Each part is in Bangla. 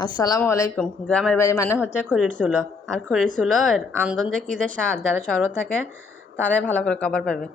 আসসালামু আলাইকুম। গ্রামের বাড়ি মানে হচ্ছে খড়ির চুলো। আর খড়ির চুলোর আন্দন যে কী যে সার, যারা শহর থাকে, তারাই ভালো করে কবার পাবে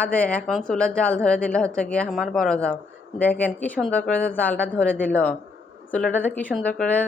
আদে, এখন চুলোর জাল ধরে দিলে হচ্ছে গিয়ে আমার বড় যাও দেখেন কি সুন্দর করে জালটা ধরে দিল। চুলোটাতে কি সুন্দর করে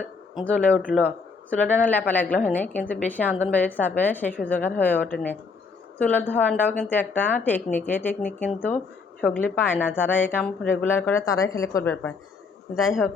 জ্বলে উঠল। চুলোটা না লেপা লাগল হয়নি, কিন্তু বেশি আন্দন বাড়ির চাপে সেই সুযোগ আর হয়ে ওঠেনি। চুলোর ধরনটাও কিন্তু একটা টেকনিক এই টেকনিক কিন্তু সগলি পায় না। যারা এই কাম রেগুলার করে, তারাই খালি করবে পায়। যাই হোক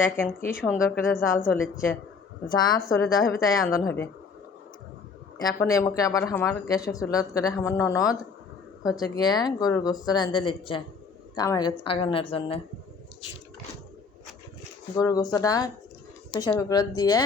দেখেন কি সুন্দর করে জাল চলিচ্ছে যা চলে দেওয়া হবে তাই আন্দোলন হবে। এখন এমুকে আবার আমার গ্যাসের চুলত করে আমার ননদ হচ্ছে গিয়ে গরুর গোস্ত রেঁধে নিচ্ছে কামাই গেছে আগানোর জন্যে। গরুর গোস্তটা প্রেশার কুকার দিয়ে,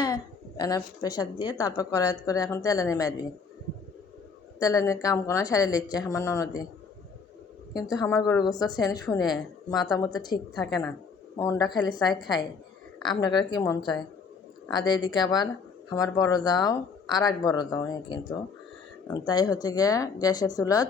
এনে প্রেশার দিয়ে তারপর কড়াইত করে এখন তেলানি মারবি তেলানির কাম করা সারে লিচ্ছে আমার ননদি। কিন্তু আমার গরুর গোস্ত সেন শুনে মাথা মতো ঠিক থাকে না। মনটা খালি চাই খাই আপনাদের কি মন চায়? আর এদিকে আবার আমার বড় যাও আর এক বড় এ কিন্তু। তাই হচ্ছে গিয়ে গ্যাসের চুলত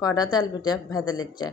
কয়টা তেল পিঠে ভেজে লিচ্ছে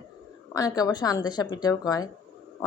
অনেকে আবার সানদেশা পিঠেও কয়,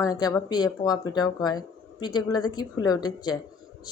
অনেকে আবার পিয়ে পোয়া পিঠেও কয়। পিঠেগুলোতে কি ফুলে উঠেছে।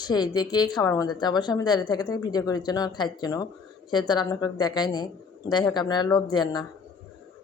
সেই দেখেই খাবার মধ্যে। তো অবশ্যই আমি দাঁড়িয়ে থেকে থেকে ভিডিও করার জন্য আর খাইর জন্য সে তো আর আপনাকে দেখায়নি যাই হোক, আপনারা লোভ দেন না।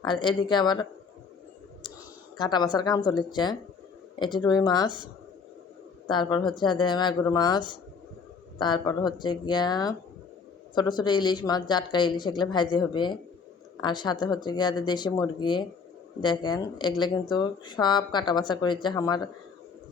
আর এদিকে আবার কাটা বাসার কাম চলিচ্ছে। এটি রুই মাছ, তারপর হচ্ছে মাগুর মাছ, তারপর হচ্ছে গিয়া ছোটো ছোটো ইলিশ মাছ, জাটকা ইলিশ এগুলো ভাজি হবে। আর সাথে হচ্ছে গিয়া দেশি মুরগি, দেখেন, এগুলো কিন্তু সব কাটা বাছা করেছে আমার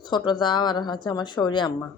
ছোটো যাও আর হচ্ছে আমার সৌরি আম্মা।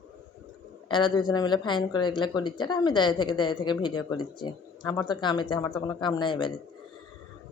এরা দুজনে মিলে ফাইন করে এগুলো করিচ্ছে আর আমি দাঁড়িয়ে থেকে দাঁড়িয়ে থেকে ভিডিও করিচ্ছি। আমার তো কামিতে আমার তো কোনো কাম নাই এবারে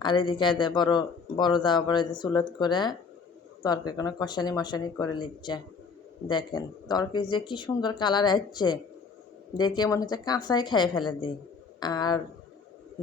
আর এদিকে বড় বড় যাওয়া পরে চুলত করে তরকারি কোনো কষানি মশানি করে নিচ্ছে। দেখেন তরকারি যে কি সুন্দর কালার আসছে, দেখে মনে হচ্ছে কাঁচাই খেয়ে ফেলে দিই। আর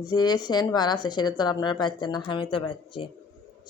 যে সেন্ট বার আছে, সেটা তো আপনারা পাচ্ছেন না, আমি তো পাচ্ছি।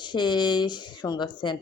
সেই সুন্দর সেন্ট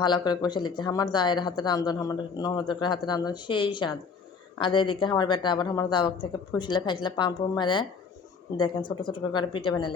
ভালো করে কষে নিচ্ছে। আমার দায়ের হাতে রান্ধন, আমার ননদের হাতে রান্ধন সেই স্বাদ। আর এদিকে আমার বেটা আবার আমার দাওয়াক থেকে ফুসলে ফাইসলে পাম্পুম মেরে দেখেন ছোট ছোট করে পিঠে বানিয়ে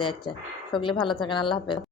লেছে সকলে ভালো থাকেন আল্লাহ হাফেজ।